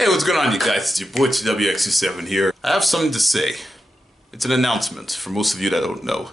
Hey, what's going on, you guys? It's your boy TWX27 here. I have something to say. It's an announcement for most of you that don't know.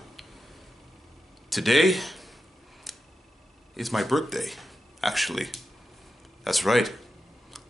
Today is my birthday, actually. That's right.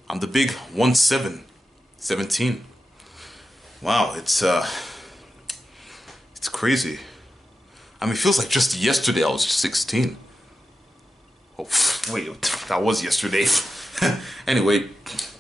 I'm the big 1-7, 17. Wow, it's, uh, it's crazy. I mean, it feels like just yesterday I was 16. Oh, wait, that was yesterday. anyway,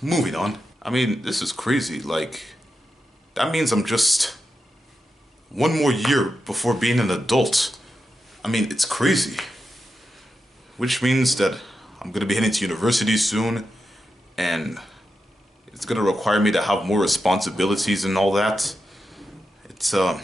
moving on. I mean, this is crazy. Like, that means I'm just one more year before being an adult. I mean, it's crazy. Which means that I'm gonna be heading to university soon, and it's gonna require me to have more responsibilities and all that. It's, uh,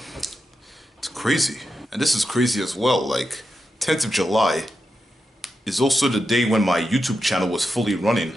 it's crazy. And this is crazy as well. Like, 10th of July is also the day when my YouTube channel was fully running.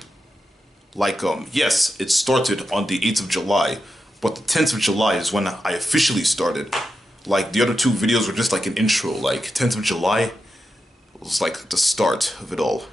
Like, um, yes, it started on the 8th of July, but the 10th of July is when I officially started. Like, the other two videos were just like an intro, like 10th of July was like the start of it all.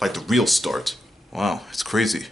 Like the real start. Wow, it's crazy.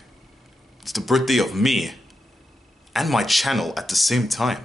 It's the birthday of me and my channel at the same time.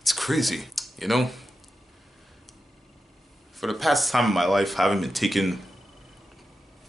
It's crazy, you know? For the past time in my life, I haven't been taking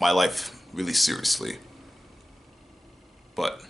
my life really seriously. But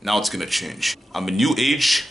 now it's gonna change. I'm a new age,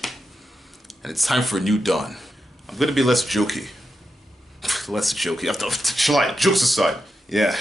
and it's time for a new dawn. I'm gonna be less jokey. less jokey. After try jokes aside, yeah.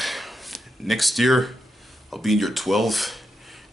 Next year, I'll be in year 12,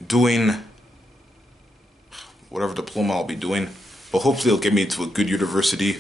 doing whatever diploma I'll be doing. But hopefully, it'll get me into a good university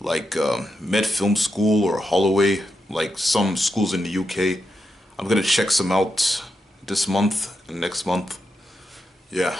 like um, Met Film School or Holloway, like some schools in the UK. I'm gonna check some out this month and next month. Yeah.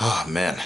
Ah, man.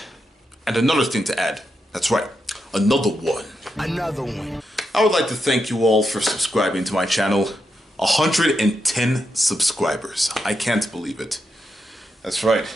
And another thing to add. That's right. Another one. Another one. I would like to thank you all for subscribing to my channel. 110 subscribers. I can't believe it. That's right.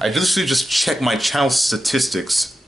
I literally just checked my channel statistics.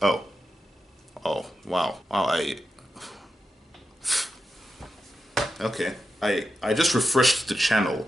Oh. Oh, wow. Wow, I... Okay. I, I just refreshed the channel,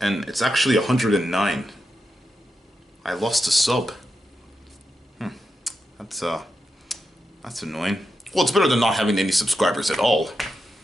and it's actually 109. I lost a sub. Hmm. That's, uh... That's annoying. Well, it's better than not having any subscribers at all.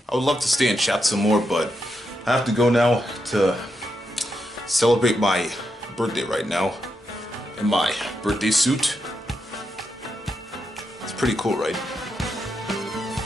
I would love to stay and chat some more, but I have to go now to celebrate my birthday right now in my birthday suit pretty cool, right?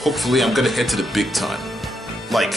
Hopefully I'm gonna head to the big time. Like,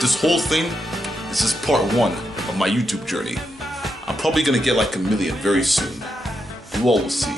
this whole thing this is just part one of my YouTube journey. I'm probably gonna get like a million very soon. You all will see.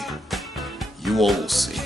You all will see.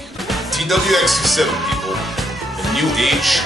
TWX27 people, a new age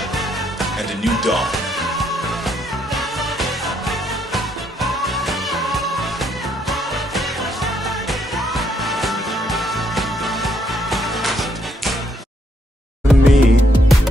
and a new dawn.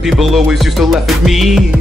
People always used to laugh at me.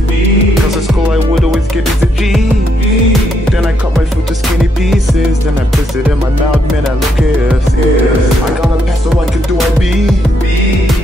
Cause at school I would always get a G. Then I cut my food to skinny pieces. Then I placed it in my mouth, man I look at yes. I gotta pass so I can do I be.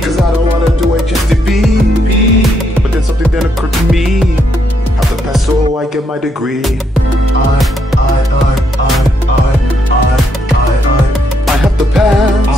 Cause I don't wanna do be. But then something then occurred to me. Have to pass so I get my degree. I, I, I, I, I, I, I, I. I have to pass